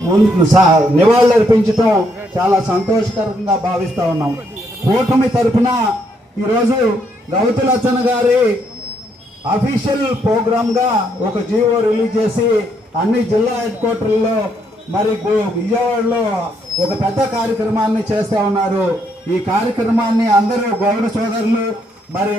ముందు స- నివాళులర్పించటం చాలా సంతోషకరంగా భావిస్తా ఉన్నాం. కూటమి తరపున ఈరోజు గౌతులచ్చన్న గారి అఫీషియల్ ప్రోగ్రామ్గా ఒక జీవో రిలీజ్ చేసి అన్ని జిల్లా హెడ్ క్వార్టర్లో మరి విజయవాడలో ఒక పెద్ద కార్యక్రమాన్ని చేస్తా ఉన్నారు. ఈ కార్యక్రమాన్ని అందరూ గౌడ సోదరులు మరి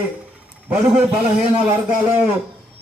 బడుగు బలహీన వర్గాలు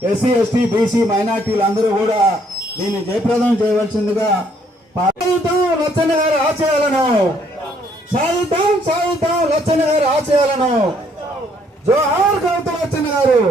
ఎస్సీ ఎస్టీ బీసీ మైనార్టీలు అందరూ కూడా దీన్ని జయప్రదం చేయవలసిందిగా సాగుతాం లచ్చన్న గారి ఆశయాలను. సాగుతాం సాగుతాం లచ్చన్న గారి ఆశయాలను. జోహార్ గౌతమ్ లచ్చన్న గారు.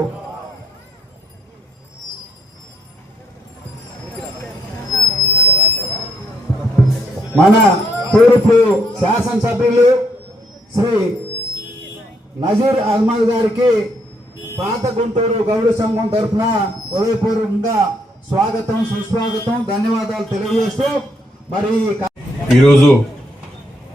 మన తూర్పు శాసనసభ్యులు శ్రీ నజీర్ అహ్మద్ గారికి పాత గుంటూరు గౌడ సంఘం తరఫున హృదయపూర్వకంగా స్వాగతం సుస్వాగతం ధన్యవాదాలు తెలియజేస్తూ మరి ఈరోజు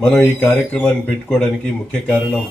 మనం ఈ కార్యక్రమాన్ని పెట్టుకోవడానికి ముఖ్య కారణం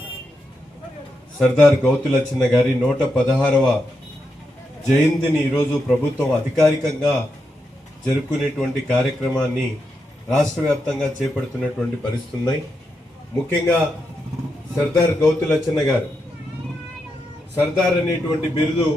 సర్దార్ గౌతులచ్చన్న గారి నూట పదహారవ జయంతిని ఈరోజు ప్రభుత్వం అధికారికంగా జరుపుకునేటువంటి కార్యక్రమాన్ని రాష్ట్ర వ్యాప్తంగా చేపడుతున్నటువంటి పరిస్థితులు ఉన్నాయి. ముఖ్యంగా సర్దార్ గౌతులచ్చన్న గారు. సర్దార్ అనేటువంటి బిరుదు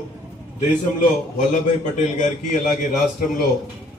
దేశంలో వల్లభాయ్ పటేల్ గారికి అలాగే రాష్ట్రంలో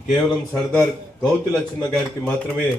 కేవలం సర్దార్ గౌతి లచ్చన్న గారికి మాత్రమే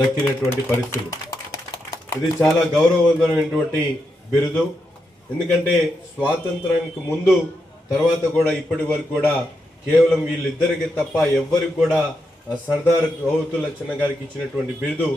దక్కినటువంటి పరిస్థితులు. ఇది చాలా గౌరవవంతమైనటువంటి బిరుదు. ఎందుకంటే స్వాతంత్రానికి ముందు తర్వాత కూడా ఇప్పటి వరకు కూడా కేవలం వీళ్ళిద్దరికి తప్ప ఎవ్వరికి కూడా సర్దార్ గౌతు లచ్చన్న గారికి ఇచ్చినటువంటి బిరుదు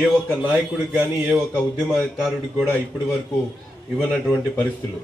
ఏ ఒక్క నాయకుడికి కానీ ఏ ఒక్క ఉద్యమకారుడికి కూడా ఇప్పటి వరకు ఇవ్వనటువంటి పరిస్థితులు.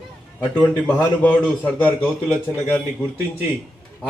అటువంటి మహానుభావుడు సర్దార్ గౌతు లచ్చన్న గారిని గుర్తించి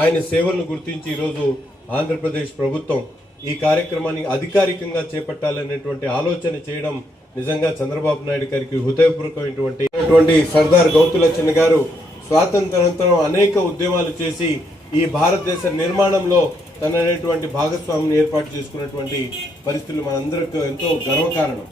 ఆయన సేవలను గుర్తించి ఈరోజు ఆంధ్రప్రదేశ్ ప్రభుత్వం ఈ కార్యక్రమాన్ని అధికారికంగా చేపట్టాలనేటువంటి ఆలోచన చేయడం నిజంగా చంద్రబాబు నాయుడు గారికి హృదయపూర్వకమైనటువంటి సర్దార్ గౌతులచ్చన్న గారు స్వాతంత్రానంతరం అనేక ఉద్యమాలు చేసి ఈ భారతదేశ నిర్మాణంలో తననేటువంటి భాగస్వామిని ఏర్పాటు చేసుకున్నటువంటి పరిస్థితులు మనందరికీ ఎంతో గర్వకారణం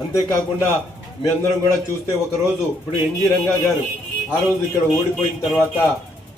అంతేకాకుండా మీ అందరం కూడా చూస్తే ఒకరోజు ఇప్పుడు ఎన్జి రంగా గారు ఆ రోజు ఇక్కడ ఓడిపోయిన తర్వాత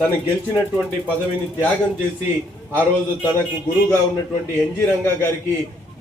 తను గెలిచినటువంటి పదవిని త్యాగం చేసి ఆ రోజు తనకు గురువుగా ఉన్నటువంటి ఎన్జి రంగా గారికి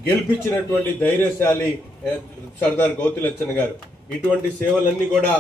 గెలిపించినటువంటి ధైర్యశాలి సర్దార్ గౌతులచ్చన్న గారు. ఇటువంటి సేవలన్నీ కూడా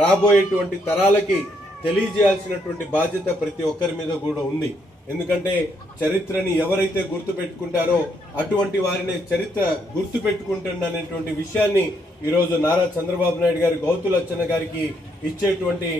రాబోయేటువంటి తరాలకి తెలియజేయాల్సినటువంటి బాధ్యత ప్రతి ఒక్కరి మీద కూడా ఉంది. ఎందుకంటే చరిత్రని ఎవరైతే గుర్తుపెట్టుకుంటారో అటువంటి వారిని చరిత్ర గుర్తుపెట్టుకుంటుండనేటువంటి విషయాన్ని ఈరోజు నారా చంద్రబాబు నాయుడు గారి గౌతులచ్చన్న గారికి ఇచ్చేటువంటి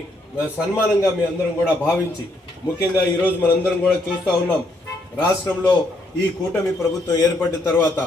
సన్మానంగా మీ అందరం కూడా భావించి ముఖ్యంగా ఈరోజు మనందరం కూడా చూస్తూ ఉన్నాం. రాష్ట్రంలో ఈ కూటమి ప్రభుత్వం ఏర్పడిన తర్వాత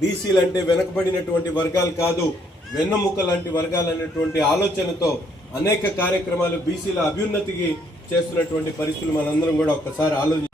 బీసీలు అంటే వెనకబడినటువంటి వర్గాలు కాదు వెన్నముక లాంటి వర్గాలు అనేటువంటి ఆలోచనతో అనేక కార్యక్రమాలు బీసీల అభ్యున్నతికి చేస్తున్నటువంటి పరిస్థితులు మనందరం కూడా ఒక్కసారి ఆలోచి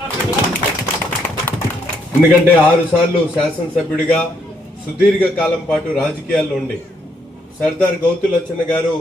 ఎందుకంటే ఆరు సార్లు శాసనసభ్యుడిగా సుదీర్ఘ కాలం పాటు రాజకీయాల్లో ఉండి సర్దార్ గౌతులచ్చన్న గారు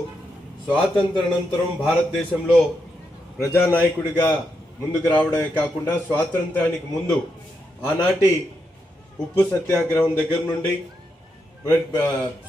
స్వాతంత్రానంతరం భారతదేశంలో ప్రజానాయకుడిగా ముందుకు రావడమే కాకుండా స్వాతంత్రానికి ముందు ఆనాటి ఉప్పు సత్యాగ్రహం దగ్గర నుండి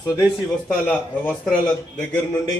స్వదేశీ వస్త్రాల వస్త్రాల దగ్గర నుండి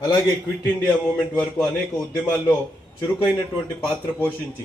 అలాగే క్విట్ ఇండియా మూమెంట్ వరకు అనేక ఉద్యమాల్లో చురుకైనటువంటి పాత్ర పోషించి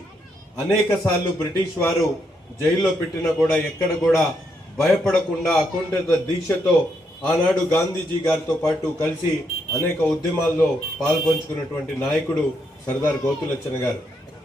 అనేక సార్లు బ్రిటిష్ వారు జైల్లో పెట్టినా కూడా ఎక్కడ కూడా భయపడకుండా అకుంఠిత దీక్షతో ఆనాడు గాంధీజీ గారితో పాటు కలిసి అనేక ఉద్యమాల్లో పాల్పంచుకున్నటువంటి నాయకుడు సర్దార్ గౌతులచ్చన్న గారు.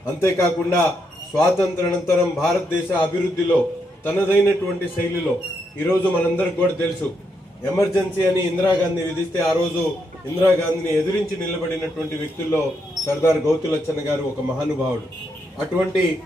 అంతేకాకుండా స్వాతంత్రానంతరం భారతదేశ అభివృద్ధిలో తనదైనటువంటి శైలిలో ఈరోజు మనందరికి కూడా తెలుసు. ఎమర్జెన్సీ అని ఇందిరాగాంధీ విధిస్తే ఆ రోజు ఇందిరాగాంధీని ఎదిరించి నిలబడినటువంటి వ్యక్తుల్లో సర్దార్ గౌతులచ్చన్న గారు ఒక మహానుభావుడు. అటువంటి